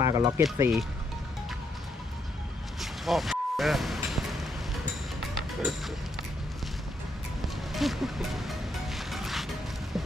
มากับล็อกเก็ตซีชอบนะ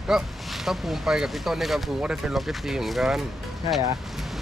ก็ถ้าภูมิไปกับพี่ต้นในกับภูมิก็ได้เป็นล็อกเก็ตจีเหมือนกันใช่เหรอ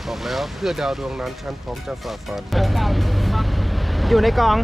บอกแล้วเพื่อดาวดวงนั้นฉันพร้อมจะฝ่าฟันอยู่ในกอง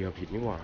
เกี่ยวเหยื่อผิดนี่หว่า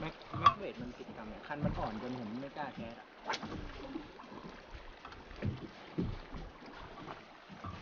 แม็กแม็กเวทมันกิจกรรมเนี่ยคันมันอ่อนจนผมไม่กล้าแคสอะ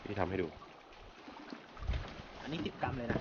พี่ทำให้ดู อันนี้สิบกรัมเลยนะ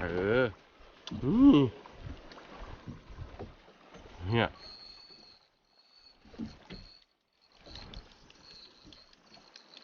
เอออืมเนี่ย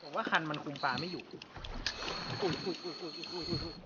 ผมว่าคันมันคุมปลาไม่อยู่อุ้ยอุ้ยอุ้ยอุ้ยอุ้ยอุ้ยอุ้ย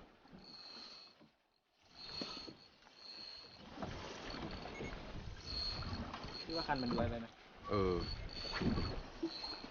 พี่ว่า คันมันรวยไปไหมเออ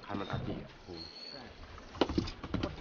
คันมันอาจีอะภูมิ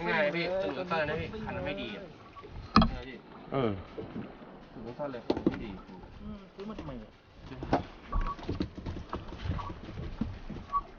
ง่ายพี่ถึงต้นนะพี่คันมันไม่ดีอะเออถึงสั้นเลยไม่ดีซื้อมาทำไมเนี่ย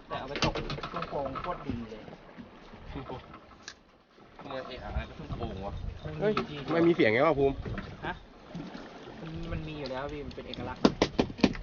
แต่เอาไปตกเครื่องโกงโคตรดีเลยทำไมเอะอะไรก็เพิ่งโกงวะเฮ้ยไม่มีเสียงไงวะภูมิฮะมันมันมีอยู่แล้วพี่มันเป็นเอกลักษณ์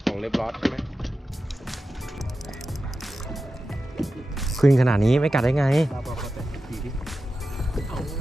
ของเล็บลอสใช่ไหม ขึ้นขนาดนี้ไม่กัดได้ไงตาบอกเขาแต่ทีที่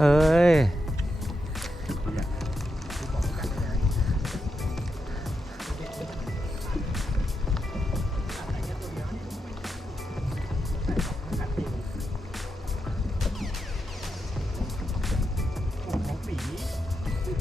เอ้ย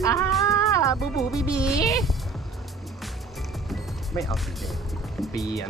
อ่าบูบูบีบี ไม่เอาสีแดงเปลี่ยน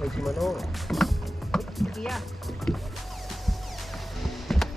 บอกแล้วไปชิมาโน่เกียร์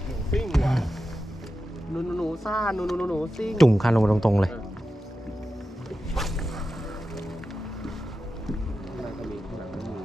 หนูซิ่งว่ะหนูหนูหนูซ่าหนูหนูหนูหนูซิ่งจุ่มคันลงมาตรงๆเลย ข้างในก็มีข้างหลังก็มี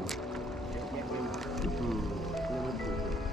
อืม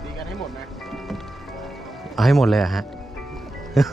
ดีกันให้หมดนะเอาให้หมดเลยเหรอะฮะกี่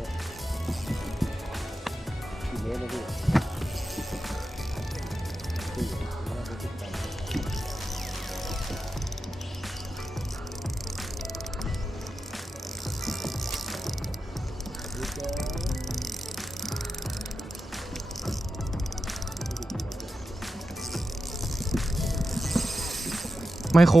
มโคร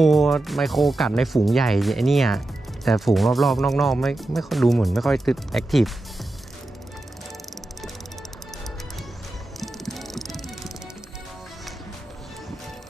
ไมโครกัดในฝูงใหญ่ไอ้เนี่ยแต่ฝูงรอบๆ นอกๆ ไม่ไม่ค่อยดูเหมือนไม่ค่อยตึดแอคทีฟ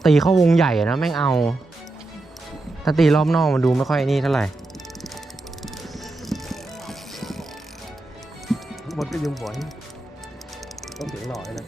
ตีเข้าวงใหญ่นะแม่งเอา ถ้าตีรอบนอกมันดูไม่ค่อยนี่เท่าไหร่มดก็ยุงฝอยต้องเสียงหล่อเลยนะ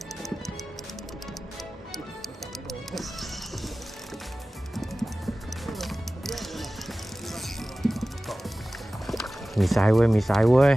มีซ้ายเว้ย มีซ้ายเว้ย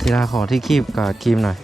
ทีลาขอที่คีบกับครีมหน่อย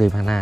ตีพันหน้า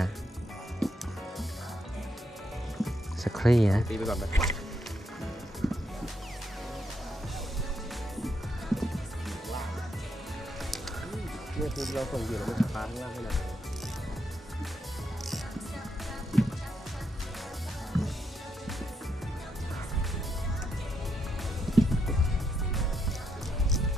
สครีนะ ตีไปก่อนไห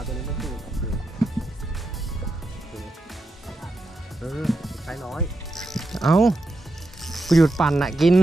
าตัวนี้ไม่สูบโอเคเออใช้น้อย เอ้ากูหยุดปั่นอะกิน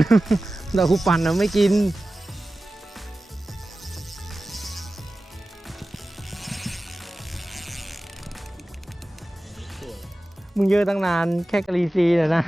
แต่กูปั่นอะไม่กิน มึงเยอะตั้งนานแค่กะลีซีเนี่ยนะ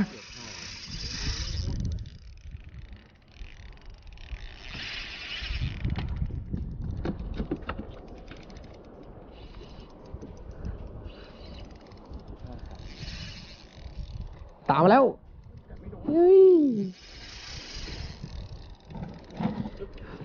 ตามมาแล้ว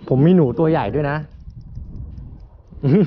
ผมมีหนูตัวใหญ่ด้วยนะ อื้อหือ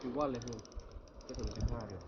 คิวบอนเลยคุณจะถึงสิบห้าเดียว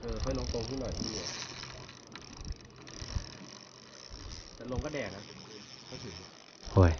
เออค่อยลงตรงที่หน่อยพี่แต่ลงก็แดดนะไม่ถึง โอ้ย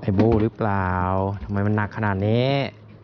ไอโบ หรือเปล่าทำไมมันหนักขนาดนี้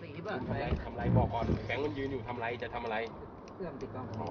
สีแบบทำไรทำไรบอกก่อนแบงค์มันยืนอยู่ทำไรจะทำอะไรเสื่อมติดกล้องอ๋อ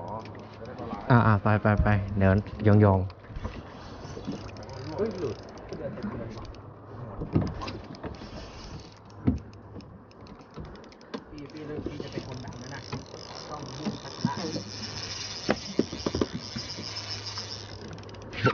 จะได้ตลาดอ่าอ่าไปไปไปเดี๋ยวยองยองเฮ้ยหลุดพี่พี่เลิกพี่จะเป็นคนดังแล้วนะต้องยุ่งพัฒนา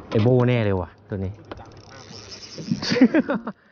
ไอโบแน่เลยว่ะ ตัวนี้เ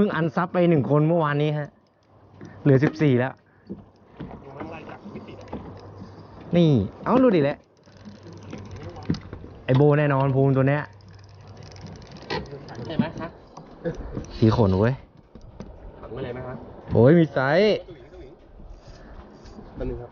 พิ่งอันซับไปหนึ่งคนเมื่อวานนี้ฮะ เหลือสิบสี่แล้วมันไล่จากไม่ติดอะนี่ เอ้าดูดิแหละ ไอโบแน่นอนภูมิตัวเนี้ยใช่ไหมฮะสีขนเว้ยถังไว้เลยไหมฮะโอ้ยมีไซส์ตัวนึงครับ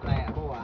อะไรอะพวกอะ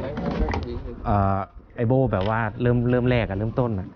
แบงค์แบงค์ยิงเอ่อไอโบแบบว่าเริ่มเริ่มแรกอะเริ่มต้นอะ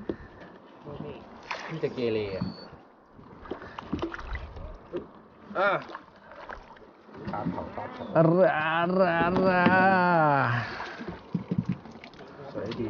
พี่จะเกเรอะ อะตามเขาตามเขา รารารา สวยดี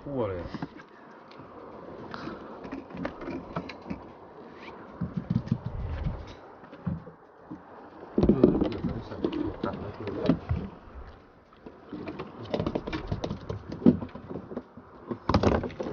ทั่วเลยอะเออเดี๋ยวต้องใส่ถูกตัดแล้วคือ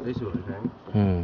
ได้สวยแบงค์ อืม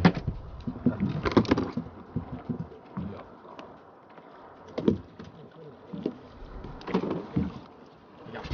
ขยับ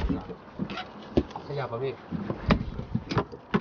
ข ยับป่ะพี่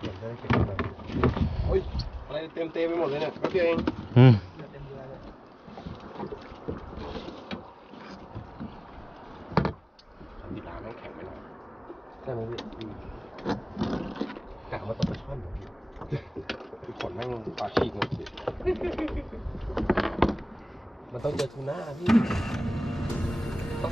เห็นได้เห็นได้โอ้ยอะไรเต็มเต็มไปหมดเลยเนี่ยแป๊บเดียวเอง อืม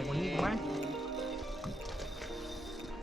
ญ่กว่านี้อีกไหม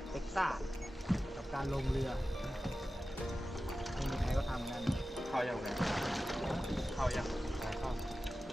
เท็กซัสกับการลงเรือไม่มีใครก็ทำกันเข้ายังไงเข้ายังเข้า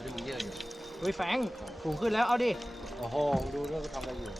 ดูมึงเยอะอยู่เฮ้ยแฟงฝูงขึ้นแล้วเอาดิโอ้โหดูด้วยเขาทำอะไรอยู่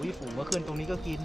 อุ้ยฝูงก็ขึ้นตรงนี้ก็กิน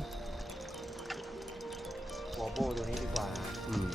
วอลโบตัวนี้ดีกว่า อืม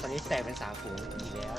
ตอนนี้แตกเป็นสามฝูงอีกแล้ว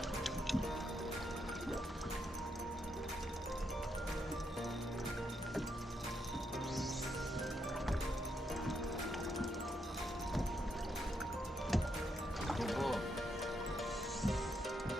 โอ้โห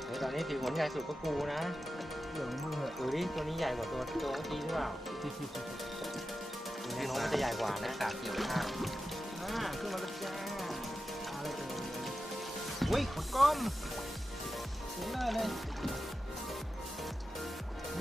เฮ้ยตอนนี้สีขนใหญ่สุดก็กูนะเหลืองมือเหอะดูดิตัวนี้ใหญ่กว่าตัวตัวเมื่อกี้หรือเปล่าแน่นอนมันจะใหญ่กว่านะสามสี่ห้าอ่าขึ้นมาแล้วจ้าอะไรเอ่ยอุ้ยขนกลมสูงเลยเลย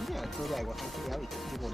นี่ตัวใหญ่กว่าครั้งที่แล้วอีกที่บน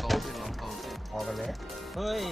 โตขึ้นน้องโตขึ้นพอกันแล้วเฮ้ย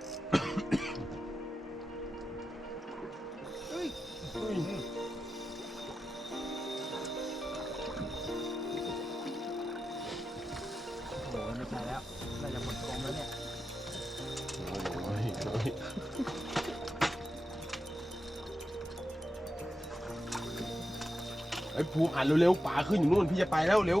ภูมิอ่านเร็วๆป่าขึ้นอยู่นู่นพี่จะไปแล้วเร็ว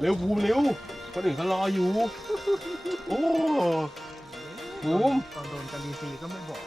เร็วภูมิเร็วคนอื่นเขารออยู่ โอ้ภูมิตอนโดนกันดีซีก็ไม่บอก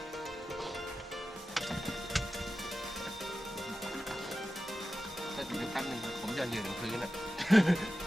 ถ้าถึงแป๊บนึงผมจะเหยื่อถึงพื้นอะ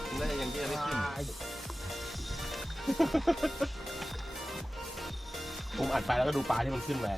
ผมน่าจะยังเยื่อไม่ขึ้น ผมอัดไปแล้วก็ดูปลาที่มันขึ้นมา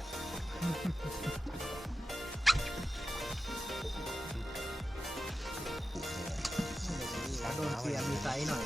โดนเสียมีไซส์หน่อย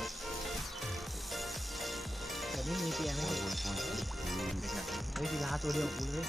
แต่ไม่มีเสียไม่เห็นเฮ้ยกีฬาตัวเดียวกูเลย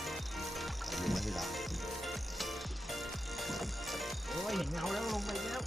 โอ้ยเห็นเงาแล้วลงไปแล้ว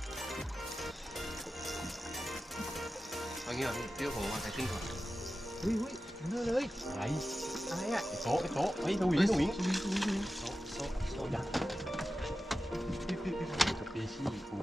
เอางี้ก่อนพี่พี่ว่าผมวางใครขึ้นก่อนหุ้ยหุ้ยเนื้อเลยอะไรอะไรอะไอ้โซ่ไอ้โซ่เฮ้ยสวิงสวิงโซโซโซยักษ์สปีชีส์กู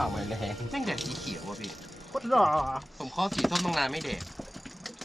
ว้าวไม่แรงแม่งแดดสีเขียวว่ะพี่ โคตรหล่อผมข้อสีส้มต้องนานไม่แดด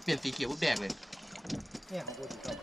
เปลี่ยนสีเขียวปุ๊บแดดเลยเนี่ยของกูถูกต้อง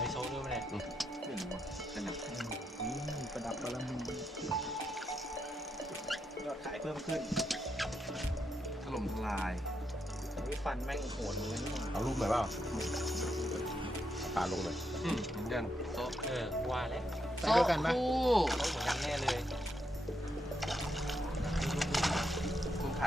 ไอโซ่ด้วยไหมเนี่ยไม่รู้ว่ะแต่แบบอืมประดับบารมียอดขายเพิ่มขึ้นถล่มทลายวิฟันแม่งโหดเหมือนกันนี่หว่าเอารูปหน่อยเปล่าเอาปลาลงหน่อยอืมเหมือนกันโต๊ะเออว่าแล้วใส่ด้วยกันปะคู่โซ่เหมือนกันแน่เลย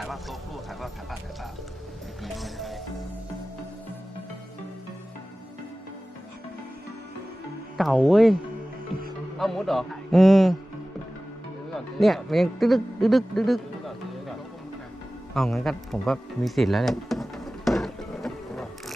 ายว่าโต๊ะคู่ถ่ายว่าถ่ายป่ะถ่ายป่ะเก่าเว้ย เอามุดเหรออืม ซื้อไว้ก่อซื้อไว้เนี่ยก่อมันยังดึกดึกดึกดึกดึกดึกซื้อไว้ก่อนซื้อไว้ก่อนเอางั้นก็ผมก็มีสิทธิ์แล้วเนี่ย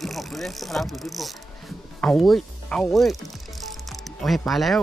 สิบหกดูดิพลังศูนย์จุดหกเอาเว้ย เอาเว้ยโอ้ยไปแล้ว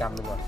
ประมาณกำหนึ่งว่ะ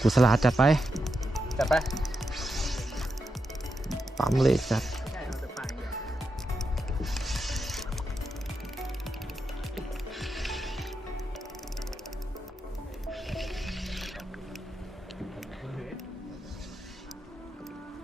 กุศลาจัดไป จัดไป ปั๊มเลยจัดใช่เอาแต่ปากเนี่ย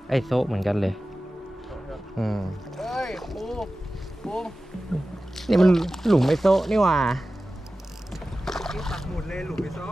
ไอ้โซะเหมือนกันเลย อืม เฮ้ยภูมิภูมินี่มัน หลุมไอ้โซะนี่หว่าที่ปักหมุดเลยหลุมไปโซ่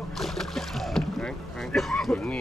แข็งแข็งถึงมี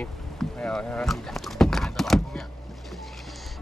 ไม่เอาใช่ไหมอ่านตลอดพวกเนี้ย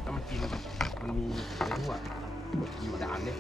ถ้ามันกินมันมีไอ้ทั่วอยู่ด่านเนี่ย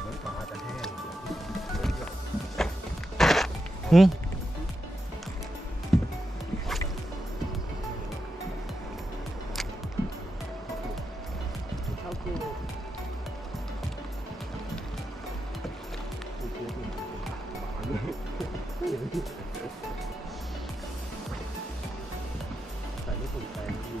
ใส่ไม่ถูกใจพี่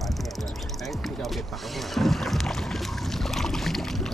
ปลาแห้งเลยแข็งกูจะเอาเบ็ดปักข้างหลัง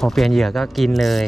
พอเปลี่ยนเหยื่อก็กินเลย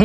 เอ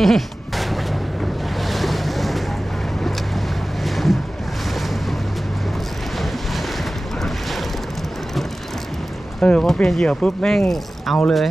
อพอเปลี่ยนเหยื่อปุ๊บแม่งเอาเลย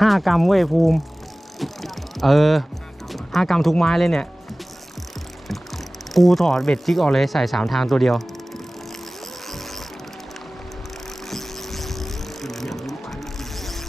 ห้ากรัมเว้ยภูมิ เออห้ากรัมทุกไม้เลยเนี่ย กูถอดเบ็ดจิกออกเลยใส่สามทางตัวเดียว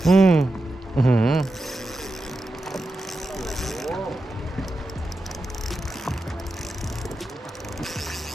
อืมอือหือ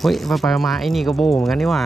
เฮ้ย ไปไปมาไอ้นี่ก็โบเหมือนกันนี่หว่า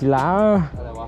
เลยโอ้ศิลาอะไรวะ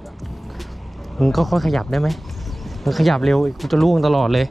มึงก็ค่อยขยับได้ไหมมึงขยับเร็วกูจะล่วงตลอดเลย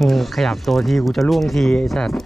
มึงขยับตัวทีกูจะล่วงทีไอ้สัตว์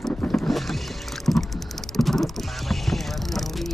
มามาที่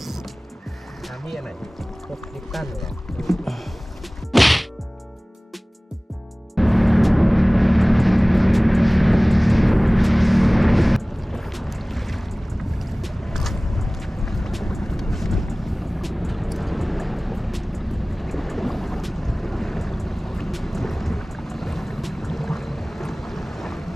แ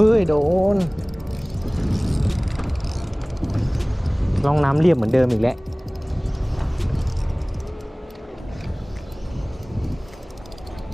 ฮ้ย โดนลองน้ำเรียบเหมือนเดิมอีกแล้ว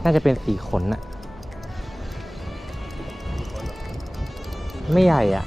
น่าจะเป็นสีขนน่ะ ไม่ใหญ่อะ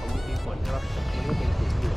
ผมมีฝนใช่ปะมันไม่เป็นสีอยู่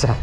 สัส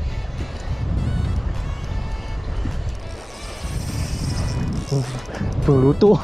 เพิ่งรู้ตัว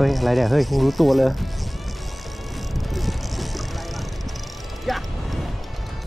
ฮ้ย อะไรเนี่ย เฮ้ยเพิ่งรู้ตัวเลย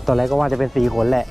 ตอนแรกก็ว่าจะเป็นสีขนแหละ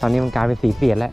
ตอนนี้มันกลายเป็นสีเปลี่ยนแล้ว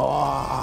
อ๋อ